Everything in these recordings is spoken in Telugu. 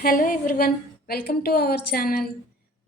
Hello everyone welcome to our channel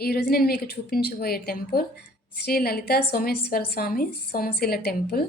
ఈరోజు నేను మీకు చూపించబోయే టెంపుల్ శ్రీ లలిత సోమేశ్వర స్వామి సోమశిల టెంపుల్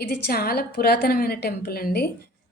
ఇది చాలా పురాతనమైన టెంపుల్ అండి.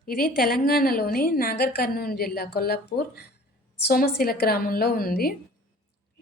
ఇది తెలంగాణలోని నాగర్ కర్నూలు జిల్లా కొల్లాపూర్ సోమశిల గ్రామంలో ఉంది.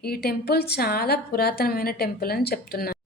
ఈ టెంపుల్ చాలా పురాతనమైన టెంపుల్ అని చెప్తున్నారు.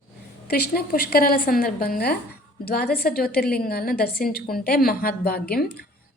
కృష్ణ పుష్కరాల సందర్భంగా ద్వాదశ జ్యోతిర్లింగాలను దర్శించుకుంటే మహాద్భాగ్యం.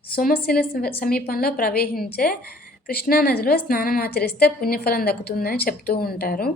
సోమశిల సమీపంలో ప్రవేశించే కృష్ణానదిలో స్నానం ఆచరిస్తే పుణ్యఫలం దక్కుతుందని చెప్తూ ఉంటారు.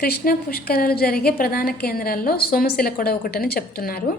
కృష్ణ పుష్కరాలు జరిగే ప్రధాన కేంద్రాల్లో సోమశిల కూడా ఒకటని చెప్తున్నారు.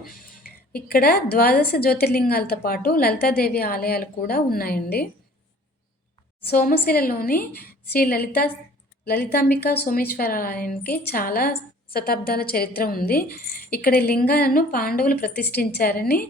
ఇక్కడ ద్వాదశ జ్యోతిర్లింగాలతో పాటు లలితాదేవి ఆలయాలు కూడా ఉన్నాయండి. సోమశిలలోని శ్రీ లలిత లలితాంబిక సోమేశ్వరాలయానికి చాలా శతాబ్దాల చరిత్ర ఉంది. ఇక్కడ లింగాలను పాండవులు ప్రతిష్ఠించారని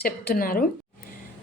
చెప్తున్నారు.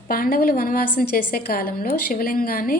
పాండవులు వనవాసం చేసే కాలంలో శివలింగాన్ని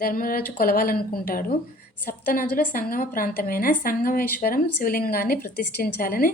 ధర్మరాజు కొలవాలనుకుంటాడు. సప్తనదుల సంగమ ప్రాంతమైన సంగమేశ్వరం శివలింగాన్ని ప్రతిష్ఠించాలని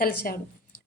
తలిచాడు.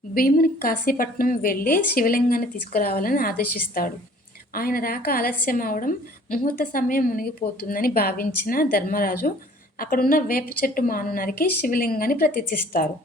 భీముని కాశీపట్నం వెళ్ళి శివలింగాన్ని తీసుకురావాలని ఆదేశిస్తాడు. ఆయన రాక ఆలస్యం అవడం ముహూర్త సమయం మునిగిపోతుందని భావించిన ధర్మరాజు అక్కడున్న వేప చెట్టు మాను నరికి శివలింగాన్ని ప్రతిష్ఠిస్తారు.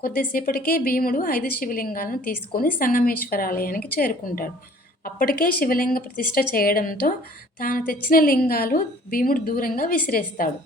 కొద్దిసేపటికే భీముడు ఐదు శివలింగాలను తీసుకొని సంగమేశ్వరాలయానికి చేరుకుంటాడు. అప్పటికే శివలింగ ప్రతిష్ట చేయడంతో తాను తెచ్చిన లింగాలు భీముడు దూరంగా విసిరేస్తాడు.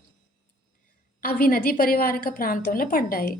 అవి నదీ పరివారక ప్రాంతంలో పడ్డాయి.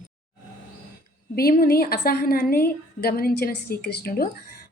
భీముని అసహనాన్ని గమనించిన శ్రీకృష్ణుడు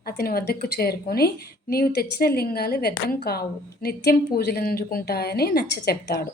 అతని వద్దకు చేరుకొని నీవు తెచ్చిన లింగాలు వ్యర్థం కావు నిత్యం పూజలు అందుకుంటాయని నచ్చ చెప్తాడు.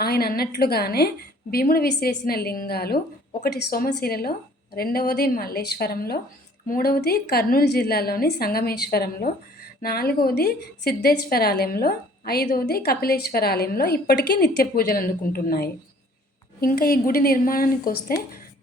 ఆయన అన్నట్లుగానే భీముడు విసిరేసిన లింగాలు ఒకటి సోమశిలలో రెండవది మల్లేశ్వరంలో మూడవది కర్నూలు జిల్లాలోని సంగమేశ్వరంలో నాలుగవది సిద్ధేశ్వరాలయంలో ఐదవది కపిలేశ్వరాలయంలో ఇప్పటికీ నిత్య పూజలు అందుకుంటున్నాయి. ఇంకా ఈ గుడి నిర్మాణానికి వస్తే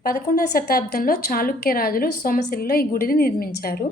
పదకొండవ శతాబ్దంలో చాళుక్య రాజులు సోమశిలలో ఈ గుడిని నిర్మించారు.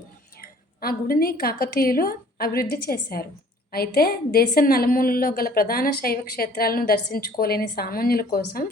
ఆ గుడిని కాకతీయులు అభివృద్ధి చేశారు. అయితే దేశం నలుమూలలో గల ప్రధాన శైవ క్షేత్రాలను దర్శించుకోలేని సామాన్యుల కోసం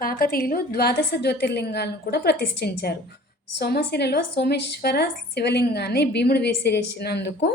కాకతీయులు ద్వాదశ జ్యోతిర్లింగాలను కూడా ప్రతిష్ఠించారు. సోమశిలలో సోమేశ్వర శివలింగాన్ని భీముడు విసిరేసినందుకు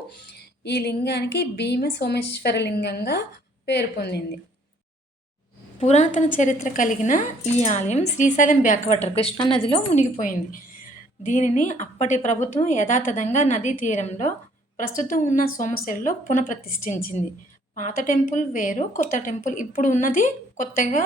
ఈ లింగానికి భీమ సోమేశ్వర లింగంగా పేరు పొందింది. పురాతన చరిత్ర కలిగిన ఈ ఆలయం శ్రీశైలం బ్యాక్వాటర్ కృష్ణానదిలో మునిగిపోయింది. దీనిని అప్పటి ప్రభుత్వం యథాతథంగా నదీ తీరంలో ప్రస్తుతం ఉన్న సోమశిలలో పునఃప్రతిష్ఠించింది. పాత టెంపుల్ వేరు కొత్త టెంపుల్ ఇప్పుడు ఉన్నది కొత్తగా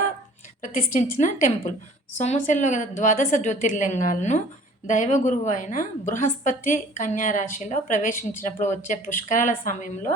ప్రతిష్ఠించిన టెంపుల్. సోమశిలలో గల ద్వాదశ జ్యోతిర్లింగాలను దైవగురువు అయిన బృహస్పతి కన్యారాశిలో ప్రవేశించినప్పుడు వచ్చే పుష్కరాల సమయంలో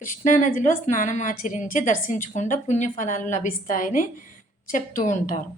కృష్ణానదిలో స్నానం ఆచరించి దర్శించకుండా పుణ్యఫలాలు లభిస్తాయని చెప్తూ ఉంటారు.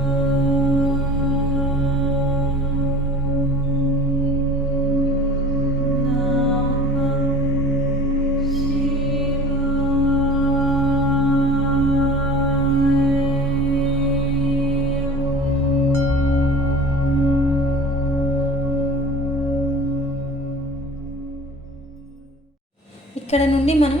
ఇక్కడ నుండి మనం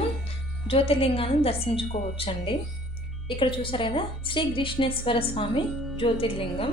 జ్యోతిర్లింగాన్ని దర్శించుకోవచ్చండి. ఇక్కడ చూసారు కదా శ్రీ కృష్ణేశ్వర స్వామి జ్యోతిర్లింగం.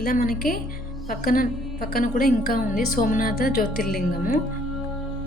ఇలా మనకి పక్కన పక్కన కూడా ఇంకా ఉంది సోమనాథ జ్యోతిర్లింగము.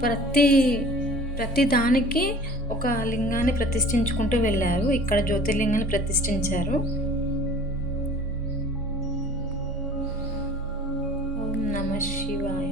ప్రతి ప్రతి దానికి ఒక లింగాన్ని ప్రతిష్ఠించుకుంటూ వెళ్ళారు. ఇక్కడ జ్యోతిర్లింగాన్ని ప్రతిష్ఠించారు. శివాయ.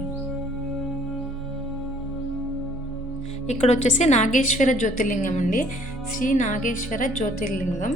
ఇక్కడ వచ్చేసి నాగేశ్వర జ్యోతిర్లింగం అండి. శ్రీ నాగేశ్వర జ్యోతిర్లింగం.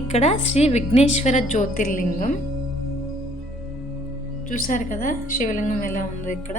ఇక్కడ శ్రీ విఘ్నేశ్వర జ్యోతిర్లింగం. చూసారు కదా శివలింగం ఎలా ఉందో ఇక్కడ.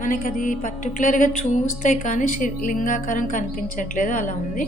మనకి అది పర్టికులర్గా చూస్తే కానీ లింగాకారం కనిపించట్లేదు అలా ఉంది.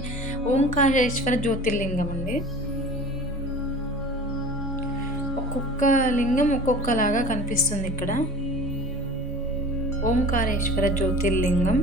ఓంకారేశ్వర జ్యోతిర్లింగం అండి ఒక్కొక్క లింగం ఒక్కొక్కలాగా కనిపిస్తుంది ఇక్కడ. ఓంకారేశ్వర జ్యోతిర్లింగం.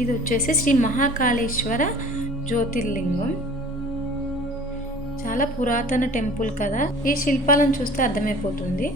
ఇది వచ్చేసి శ్రీ మహాకాళేశ్వర జ్యోతిర్లింగం. చాలా పురాతన టెంపుల్ కదా. ఈ శిల్పాలను చూస్తే అర్థమైపోతుంది.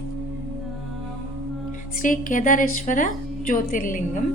శ్రీ కేదారేశ్వర జ్యోతిర్లింగం.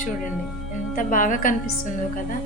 చూడండి ఎంత బాగా కనిపిస్తుందో కదా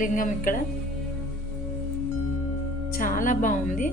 లింగం ఇక్కడ. చాలా బాగుంది.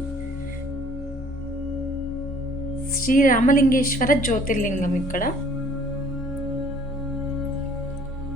శ్రీ రామలింగేశ్వర జ్యోతిర్లింగం ఇక్కడ.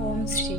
ఓం శ్రీ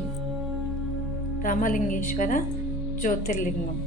రామలింగేశ్వర జ్యోతిర్లింగం.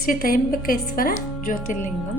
శ్రీ త్రయంబకేశ్వర జ్యోతిర్లింగం.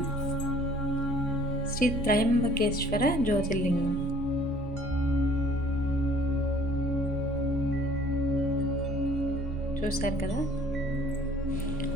శ్రీ త్రయంబకేశ్వర జ్యోతిర్లింగం. చూశారు కదా?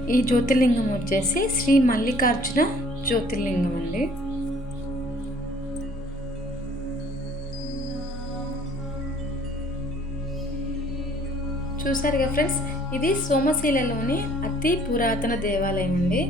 ఈ జ్యోతిర్లింగం వచ్చేసి శ్రీ మల్లికార్జున జ్యోతిర్లింగం అండి. చూసారుగా ఫ్రెండ్స్ ఇది సోమశీలలోని అతి పురాతన దేవాలయం అండి.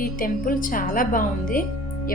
ఈ టెంపుల్ చాలా బాగుంది.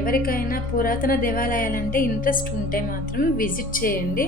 ఎవరికైనా పురాతన దేవాలయాలంటే ఇంట్రెస్ట్ ఉంటే మాత్రం విజిట్ చేయండి.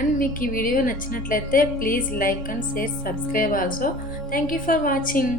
అండ్ మీకు ఈ వీడియో నచ్చినట్లయితే please like and share subscribe also. Thank you for watching.